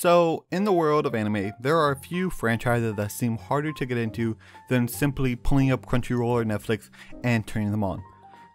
So, in the world of anime, there are a few franchises that seem harder to get into than simply pulling up Crunchyroll or Netflix and turning them on.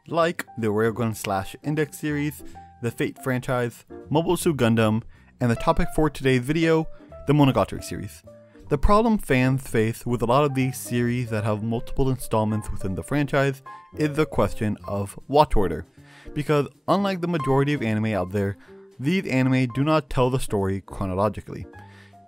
Like the Railgun slash Index series, the Fate franchise, Mobile Suit Gundam, and the topic for today's video, the Monogatari series. The problem fans face with a lot of these series that have multiple installments within the franchise is the question of watch order. Because unlike the majority of anime out there, these anime do not tell the story chronologically.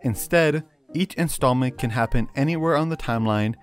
Instead, each installment can happen anywhere on the timeline,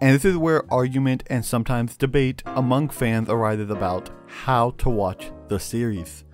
and this is where argument and sometimes debate among fans arises about how to watch the series.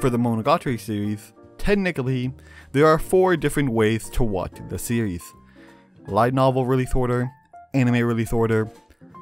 For the Monogatari series, technically, there are four different ways to watch the series light novel release order, anime release order,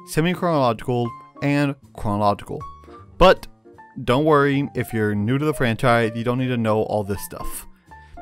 semi chronological, and chronological. But don't worry, if you're new to the franchise, you don't need to know all this stuff.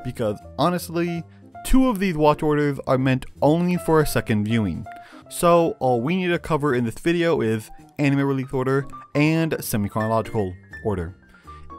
Because honestly, two of these watch orders are meant only for a second viewing. So all we need to cover in this video is anime release order and semi-chronological order.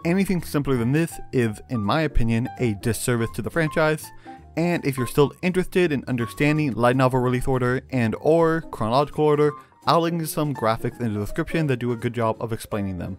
Anything simpler than this is, in my opinion, a disservice to the franchise, and if you're still interested in understanding light novel release order and or chronological order, I'll link some graphics in the description that do a good job of explaining them.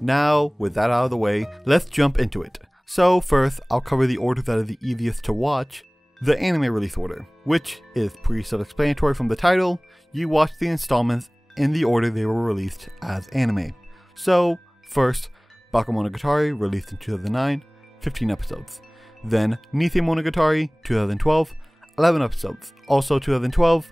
Now, with that out of the way, let's jump into it. So first, I'll cover the order that is the easiest to watch, the anime release order, which is pretty self-explanatory from the title, you watch the installments in the order they were released as anime. So, first, Bakemonogatari released in 2009, 15 episodes. Then, Nise Monogatari, 2012, 11 episodes. Also 2012,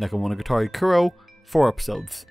Nekomonogatari Kuro, 4 episodes.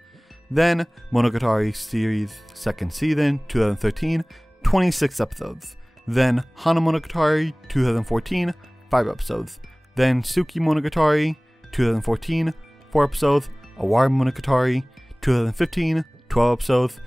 Then, Monogatari series second season, 2013, 26 episodes. Then, Hana Monogatari, 2014, 5 episodes. Then, Tsuki Monogatari, 2014, 4 episodes. Owari Monogatari, 2015, 12 episodes.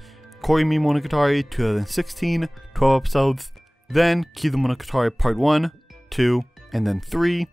Koyomi Monogatari, 2016, 12 episodes. Then, Kizu Monogatari Part 1, 2, and then 3.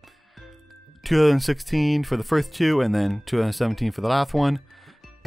2016 for the first two, and then 2017 for the last one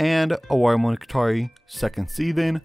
and Owari Monogatari second season,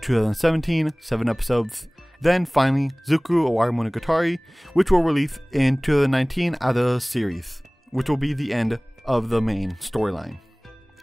2017, 7 episodes. Then finally, Zoku Owari Monogatari, which will release in 2019 as a series, which will be the end of the main storyline.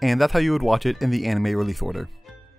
And that's how you would watch it in the anime release order.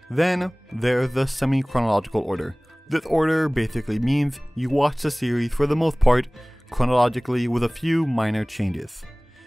Then there's the semi chronological order. This order basically means you watch the series for the most part chronologically with a few minor changes,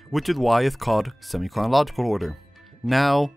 which is why it's called semi chronological order. Now,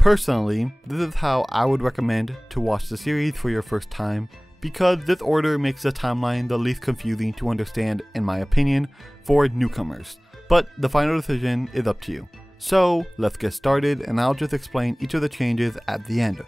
Personally, this is how I would recommend to watch the series for your first time, because this order makes the timeline the least confusing to understand in my opinion for newcomers. But the final decision is up to you. So let's get started and I'll just explain each of the changes at the end.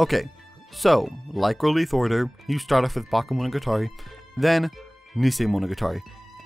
Okay, so like release order, you start off with Bakemonogatari, then Nise Monogatari.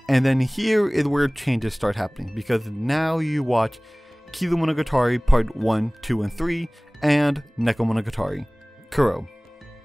And then here is where changes start happening because now you watch Kizu Monogatari Part 1, 2, and 3, and Nekomonogatari Kuro.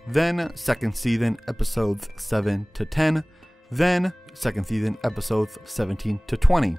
Then, second season episodes 7 to 10, then, second season episodes 17 to 20.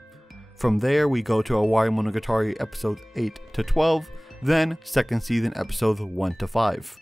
From there, we go to Owari Monogatari episodes 8 to 12, then, second season episodes 1 to 5.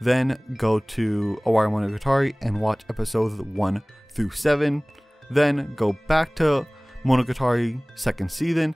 Then, go to Owari Monogatari and watch episodes 1 through 7. Then, go back to Monogatari second season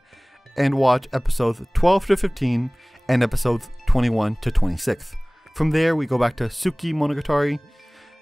and watch episodes 12 to 15 and episodes 21 to 26. From there, we go back to Tsuki Monogatari,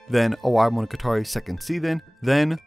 then Owari Monogatari second season, then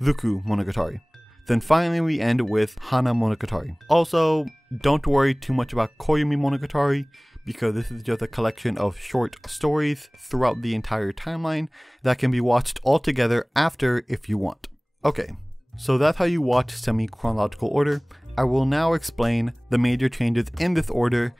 Zoku Monogatari. Then finally, we end with Hana Monogatari. Also, don't worry too much about Koyomi Monogatari because this is just a collection of short stories throughout the entire timeline that can be watched all together after if you want. Okay, so that's how you watch semi chronological order. I will now explain the major changes in this order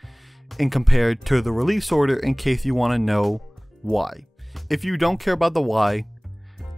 and compared to the release order in case you want to know why. If you don't care about the why,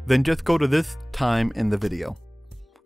then just go to this time in the video.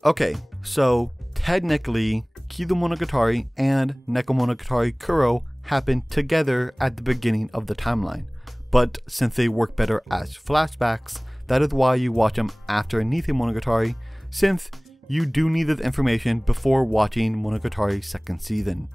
Okay, so technically, Kizu Monogatari and Nekomonogatari Kuro happen together at the beginning of the timeline, but since they work better as flashbacks, that is why you watch them after Nise Monogatari, since you do need this information before watching Monogatari second season.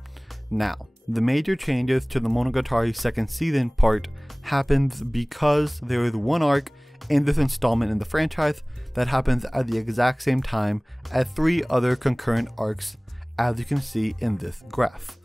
Now, the major changes to the Monogatari second season part happens because there is one arc in this installment in the franchise that happens at the exact same time as three other concurrent arcs as you can see in this graph.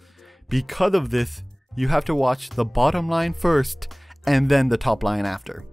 Because of this, you have to watch the bottom line first and then the top line after.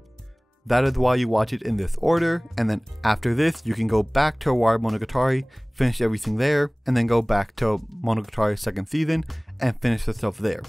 That is why you watch it in this order, and then after this, you can go back to Owari Monogatari, finish everything there, and then go back to Monogatari second season and finish the stuff there.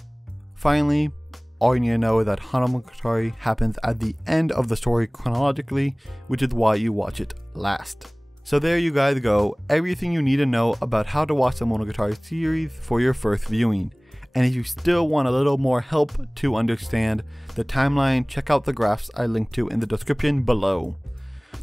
Finally, all you need to know is that Hana Monogatari happens at the end of the story chronologically, which is why you watch it last. So there you guys go, everything you need to know about how to watch the Monogatari series for your first viewing. And if you still want a little more help to understand the timeline, check out the graphs I linked to in the description below.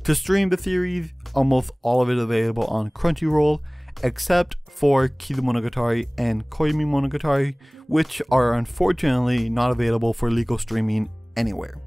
To stream the series, almost all of it is available on Crunchyroll, except for Kizumonogatari and Koyomi Monogatari, which are unfortunately not available for legal streaming anywhere.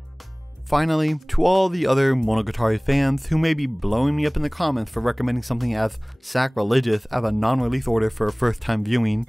Finally, to all the other Monogatari fans who may be blowing me up in the comments for recommending something as sacrilegious as a non-release order for a first time viewing,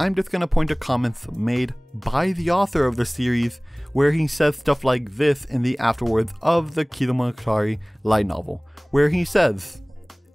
I'm just gonna point to comments made by the author of the series where he says stuff like this in the afterwords of the Kizumonogatari light novel, where he says,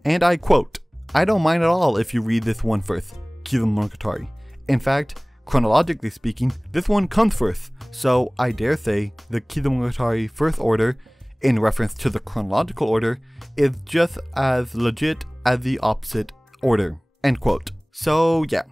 and I quote, I don't mind at all if you read this one first, Kizumonogatari. In fact, chronologically speaking, this one comes first, so I dare say the Kizumonogatari first order, in reference to the chronological order, is just as legit as the opposite order. End quote. So yeah,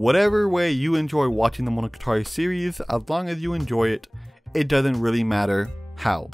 Whatever way you enjoy watching the Monogatari series, as long as you enjoy it, it doesn't really matter how.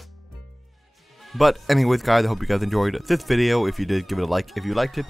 But anyways guys, I hope you guys enjoyed this video. If you did, give it a like if you liked it.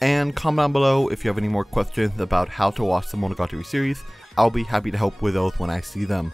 And comment down below if you have any more questions about how to watch the Monogatari series. I'll be happy to help with those when I see them.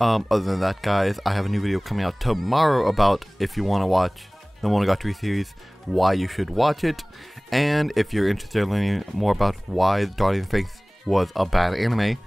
Um, other than that guys, I have a new video coming out tomorrow about if you want to watch the Monogatari series, why you should watch it. And if you're interested in learning more about why Darling Faith was a bad anime,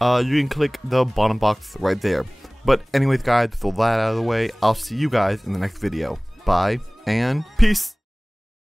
uh, you can click the bottom box right there. But anyways guys, with all that out of the way, I'll see you guys in the next video. Bye, and peace!